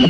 Huh?